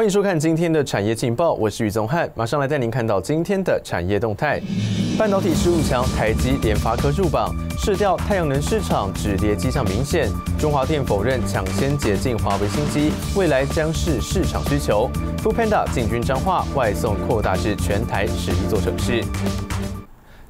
欢迎收看今天的产业劲报，我是余宗翰，马上来带您看到今天的产业动态。半导体十五强，台积、联发科入榜，市调太阳能市场止跌迹象明显。中华电否认抢先解禁华为新机，未来将是市场需求。f o o Panda 进军彰化，外送扩大至全台十一座城市。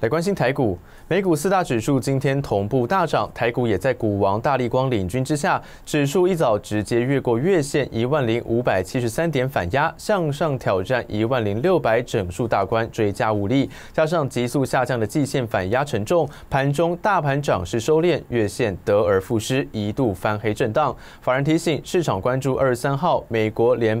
来关心台股。美股四大指数今天同步大涨，台股也在股王大力光领军之下，指数一早直接越过月线一万零五百七十三点反压，向上挑战一万零六百整数大关，追加武力。加上急速下降的季线反压沉重，盘中大盘涨势收敛，月线得而复失，一度翻黑震荡。法人提醒市场关注二十三号美国联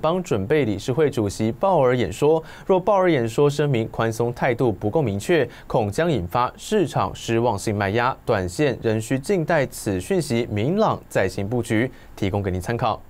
邦准备理事会主席鲍尔演说，若鲍尔演说声明宽松态度不够明确，恐将引发市。场场失望性卖压，短线仍需静待此讯息明朗再行布局，提供给您参考。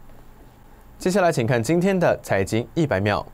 接下来，请看今天的财经一百秒。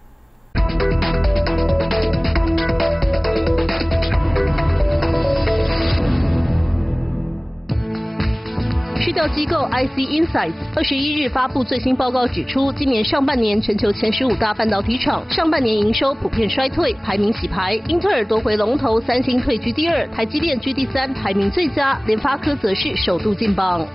调机构 IC Insights 二十一日发布最新报告，指出今年上半年全球前十五大半导体厂上半年营收普遍衰退，排名洗牌。英特尔夺回龙头，三星退居第二，台积电居第三，排名最佳。联发科则是首度进榜。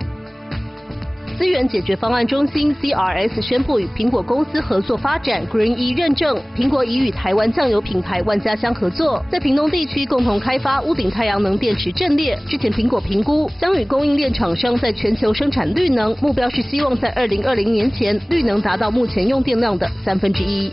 资源解决方案中心 CRS 宣布与苹果公司合作发展 Green E 认证，苹果已与台湾酱油品牌万家香合作，在屏东地区共同开发屋顶太阳能电池阵列。之前苹果评估将与供应链厂商在全球生产绿能，目标是希望在二零二零年前绿能达到目前用电量的三分之一。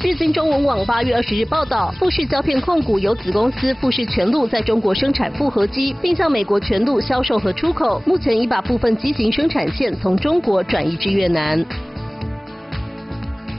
日经中文网八月二十日报道，富士胶片控股由子公司富士全路在中国生产复合机，并向美国全路销售和出口。目前已把部分机型生产线从中国转移至越南。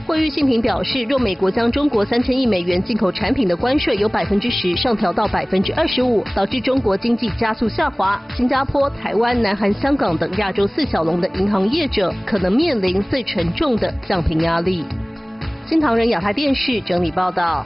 惠誉信平表示，若美国将中国三千亿美元进口产品的关税由百分之十上调到百分之二十五，导致中国经济加速下滑，新加坡、台湾、南韩、香港等亚洲四小龙的银行业者可能面临最沉重的降频压力。新唐人亚太电视整理报道。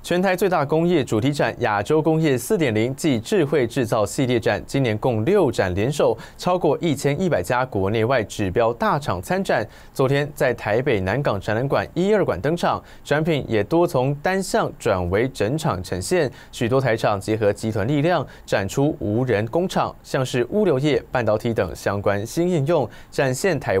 全台最大工业主题展——亚洲工业四点零暨智慧制造系列展，今年共六展联手，超过一千一百家国内外指标大厂参展。昨天在台北南港展览馆一二馆登场，展品也多从单项转为整场呈现。许多台厂结合集团力量，展出无人工厂，像是物流业、半导体等相关新应用，展现台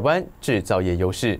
湾制造业优势。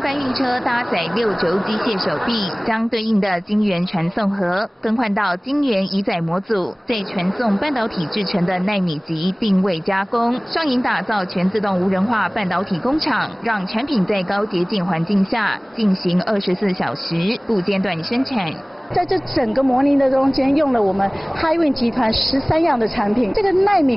搬运车搭载六轴机械手臂，将对应的晶圆传送盒更换到晶圆移载模组，再传送半导体制成的纳米级定位加工，双赢打造全自动无人化半导体工厂，让产品在高洁净环境下进行二十四小时不间断生产。在这整个模拟的中间，用了我们 HiWin 集团十三样的产品。这个纳米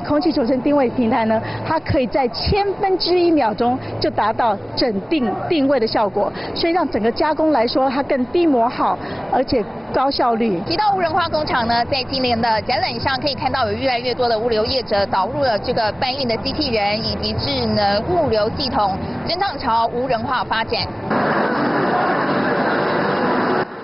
空气轴承定位平台呢，它可以在千分之一秒钟就达到整定定位的效果，所以让整个加工来说，它更低磨好，而且高效率。提到无人化工厂呢，在今年的展览上可以看到有越来越多的物流业者导入了这个搬运的机器人以及智能物流系统，真正朝无人化发展。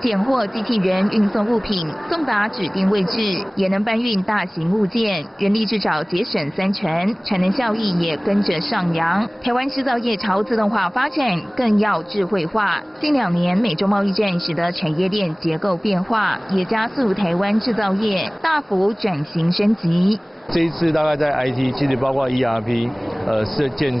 拣货机器人运送物品送达指定位置，也能搬运大型物件，人力至少节省三成，产能效益也跟着上扬。台湾制造业朝自动化发展，更要智慧化。近两年美洲贸易战使得产业链结构变化，也加速台湾制造业大幅转型升级。这一次大概在 IT，其实包括 ERP，呃，设建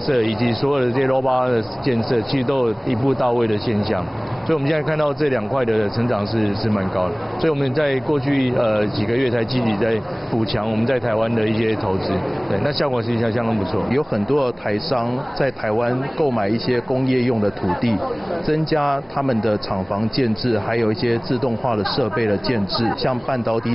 设以及所有的这些 robot 的建设，其实都有一步到位的现象。所以我们现在看到这两块的成长是是蛮高的，所以我们在过去呃几个月才积极在补强我们在台湾的一些投资，对，那效果实际上相当不错。有很多台商在台湾购买一些工业用的土地，增加他们的厂房建制，还有一些自动化的设备的建制，像半导体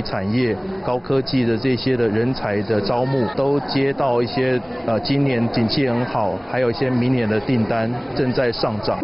产业、高科技的这些的人才的招募，都接到一些呃今年景气很好，还有一些明年的订单正在上涨。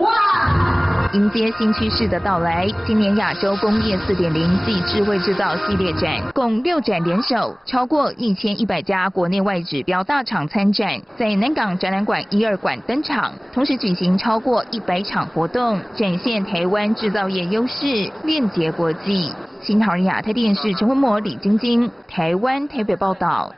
迎接新趋势的到来，今年亚洲工业四点零暨智慧制造系列展共六展联手，超过一千一百家国内外指标大厂参展，在南港展览馆一二馆登场，同时举行超过一百场活动，展现台湾制造业优势，链接国际。新唐人亚太电视陈文模、李晶晶，台湾台北报道。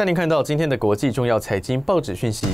带您看到今天的国际重要财经报纸讯息。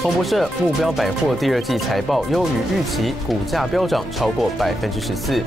彭博社目标百货第二季财报优于预期，股价飙涨超过百分之十四。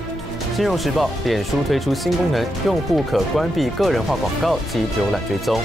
金融时报，脸书推出新功能，用户可关闭个人化广告及浏览追踪。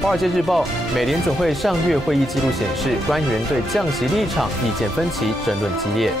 华尔街日报，美联准会上月会议记录显示，官员对降息立场意见分歧，争论激烈。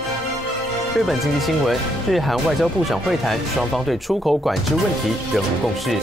日本经济新闻，日韩外交部长会谈，双方对出口管制问题仍无共识。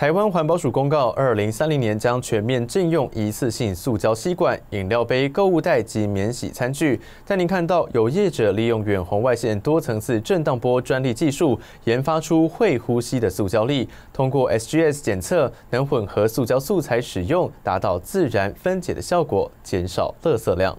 台湾环保署公告，二零三零年将全面禁用一次性塑胶吸管、饮料杯、购物袋及免洗餐具。但您看到，有业者利用远红外线多层次震荡波专利技术，研发出会呼吸的塑胶粒，通过 SGS 检测，能混合塑胶素材使用，达到自然分解的效果，减少垃圾量。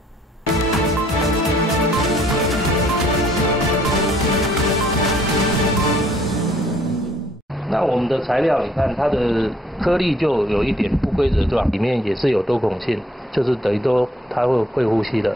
那我们的材料，你看它的颗粒就有一点不规则状，里面也是有多孔性，就是等于都它会会呼吸的。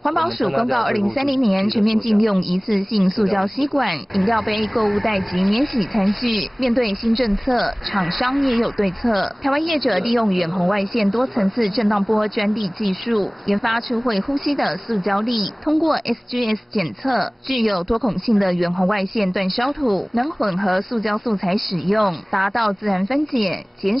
环保署公告，二零三零年全面禁用一次性塑胶吸管、饮料杯、购物袋及免洗餐具。面对新政策，厂商也有对策。台湾业者利用远红外线多层次震荡波专利技术，研发出会呼吸的塑胶粒，通过 SGS 检测，具有多孔性的远红外线煅烧土，能混合塑胶素材使用，达到自然分解，减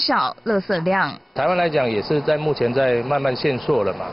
少垃圾量。台湾来讲，也是在目前在慢慢限缩了嘛。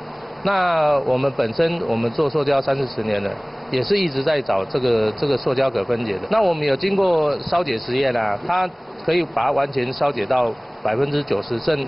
那我们本身我们做塑胶三四十年了，也是一直在找这个这个塑胶可分解的。那我们有经过烧解实验啊，它可以把它完全烧解到百分之九十，剩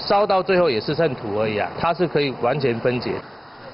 烧到最后也是剩土而已啊，它是可以完全分解。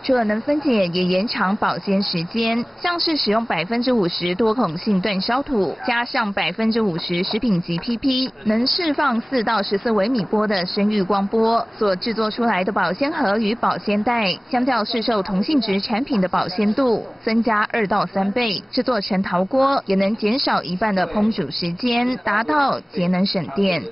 除了能分解，也延长保鲜时间。像是使用百分之五十多孔性煅烧土，加上百分之五十食品级 PP，能释放四到十四微米波的生育光波，所制作出来的保鲜盒与保鲜袋，相较市售同性质产品的保鲜度增加二到三倍。制作成陶锅，也能减少一半的烹煮时间，达到节能省电。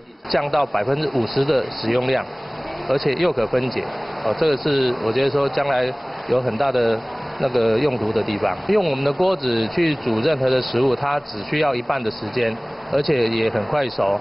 降到百分之五十的使用量，而且又可分解。哦，这个是我觉得说将来有很大的那个用途的地方。用我们的锅子去煮任何的食物，它只需要一半的时间，而且也很快熟。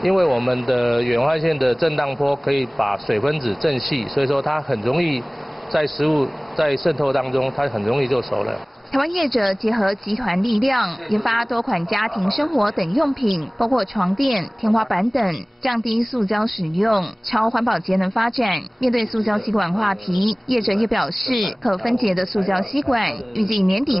因为我们的远外线的震荡波可以把水分子震细，所以说它很容易在食物在渗透当中，它很容易就熟了。台湾业者结合集团力量，研发多款家庭生活等用品，包括床垫、天花板等，降低塑胶使用，朝环保节能发展。面对塑胶吸管话题，业者也表示，可分解的塑胶吸管预计年底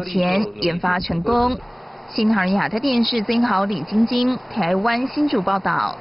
前研发成功。新唐人亚太电视曾豪、李晶晶，台湾新主报道。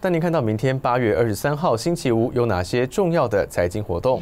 带您看到明天八月二十三号星期五有哪些重要的财经活动？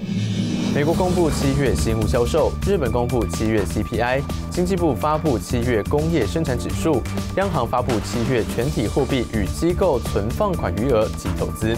美国公布七月新屋销售，日本公布七月 CPI，经济部发布七月工业生产指数，央行发布七月全体货币与机构存放款余额及投资。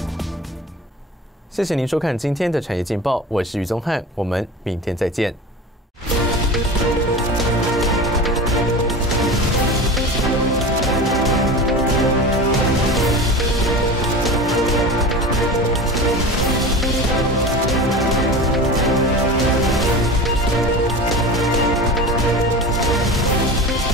谢谢您收看今天的产业劲报，我是余宗翰，我们明天再见。